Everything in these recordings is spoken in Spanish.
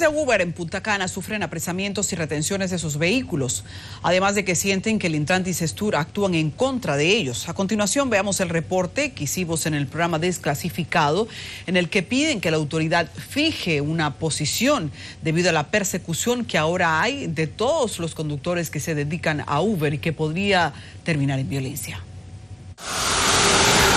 de Uber en Punta Cana sufren apresamientos y retenciones de sus vehículos, además de que sienten que el Intran y Sestur actúan en contra de ellos. A continuación veamos el reporte que hicimos en el programa Desclasificado, en el que piden que la autoridad fije una posición debido a la persecución que ahora hay de todos los conductores que se dedican a Uber y que podría terminar en violencia.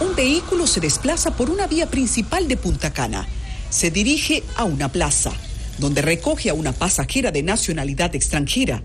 Un vehículo se desplaza por una vía principal de Punta Cana se dirige a una plaza, donde recoge a una pasajera de nacionalidad extranjera.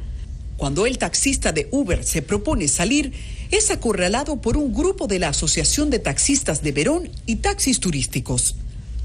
Cuando el taxista de Uber se propone salir, es acorralado por un grupo de la Asociación de Taxistas de Verón y Taxis Turísticos,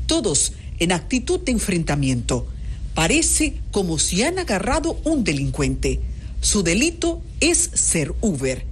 todos en actitud de enfrentamiento. Parece como si han agarrado un delincuente. Su delito es ser Uber.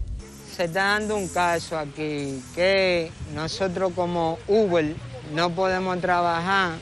Se está dando un caso aquí que nosotros como Uber no podemos trabajar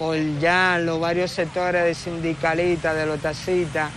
por ya los varios sectores de sindicalistas, de los taxistas,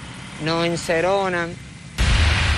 nos enceronan.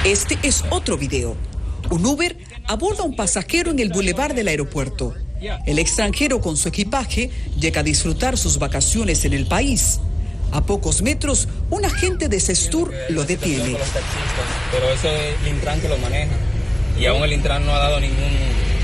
Este es otro video. Un Uber aborda a un pasajero en el bulevar del aeropuerto. El extranjero con su equipaje llega a disfrutar sus vacaciones en el país. A pocos metros, un agente de Sestur lo detiene. Pero ese es el Intran que lo maneja. Y aún el Intran no ha dado ningún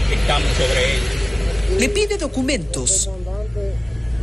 dictamen sobre él. Le pide documentos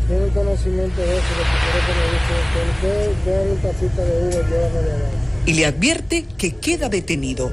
tienen conocimiento de eso, de que vean un taxista de Uber, de Y le advierte que queda detenido.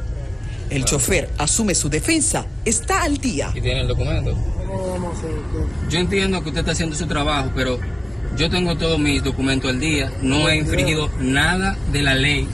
El chofer asume su defensa, está al día. ¿Y tiene el documento? Yo entiendo que usted está haciendo su trabajo, pero yo tengo todos mis documentos al día, no he infringido nada de la ley.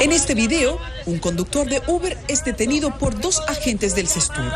En este video, un conductor de Uber es detenido por dos agentes del CESTUR.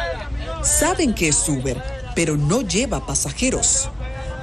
Saben que es Uber, pero no lleva pasajeros.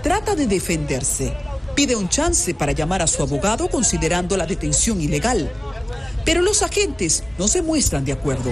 Trata de defenderse. Pide un chance para llamar a su abogado considerando la detención ilegal. Pero los agentes no se muestran de acuerdo.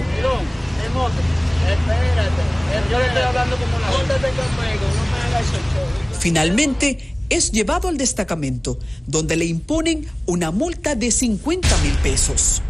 Finalmente, es llevado al destacamento, donde le imponen una multa de 50 mil pesos.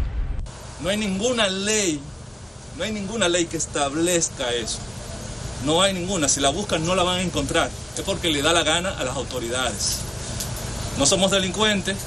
No hay ninguna ley, no hay ninguna ley que establezca eso. No hay ninguna. Si la buscan no la van a encontrar. Es porque le da la gana a las autoridades. No somos delincuentes.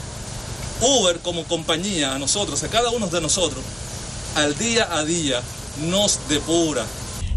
Uber como compañía, a nosotros, a cada uno de nosotros, al día a día nos depura.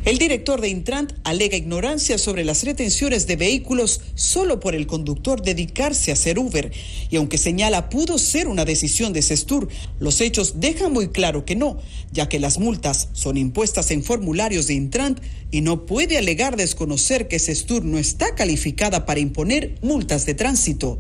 El director de Intrant alega ignorancia sobre las retenciones de vehículos solo por el conductor dedicarse a ser Uber. Y aunque señala pudo ser una decisión de Sestur, los hechos dejan muy claro que no, ya que las multas son impuestas en formularios de Intrant y no puede alegar desconocer que Sestur no está calificada para imponer multas de tránsito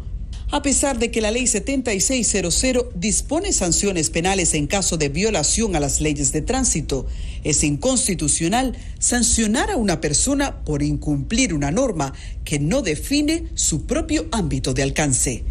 a pesar de que la ley 7600 dispone sanciones penales en caso de violación a las leyes de tránsito. Es inconstitucional sancionar a una persona por incumplir una norma que no define su propio ámbito de alcance.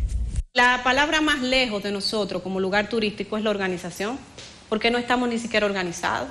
La palabra más lejos de nosotros como lugar turístico es la organización, porque no estamos ni siquiera organizados.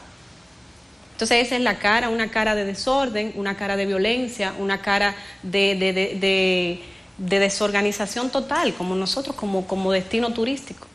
Entonces esa es la cara, una cara de desorden, una cara de violencia, una cara de, de desorganización total, como nosotros, como, como destino turístico.